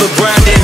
I'm grinding.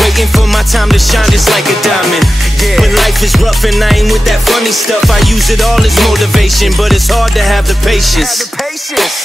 Waiting for my time to shine just like a diamond. When life is rough and I ain't with that funny stuff I use it all as motivation But it's hard to have the patience.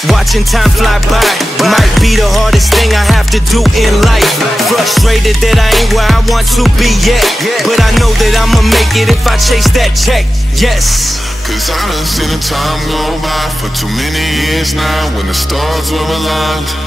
Watching time fly by Might be the hardest thing I have to do in life. Frustrated that I ain't where I want to be yet But I know that I'ma make it if I chase that check. Yes. Cause I done seen the time go by for too many years now when the stars were aligned.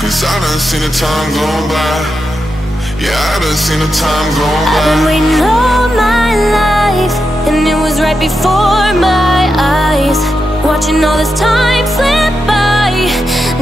Cause I done seen the time go by. Yeah, I done seen the time go I've been by. waiting all my life, and it was right before my eyes. Watching all this time slip by.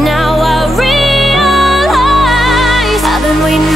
Now I realize I've been waiting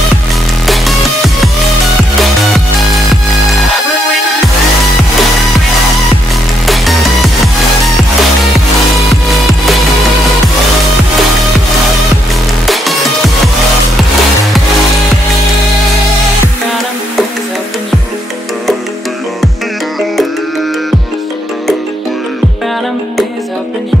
Adam is you.